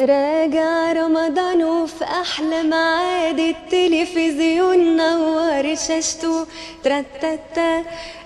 راجع رمضان وفي أحلى ميعاد التلفزيون نور شاشته. ترتتا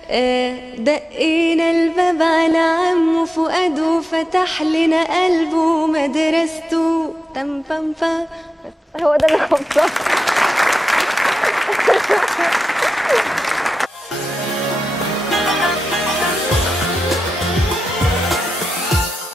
آه، دقينا الباب على عمه فؤاد وفتح لنا قلبه ومدرسته. تم بام هو ده اللي خلصان.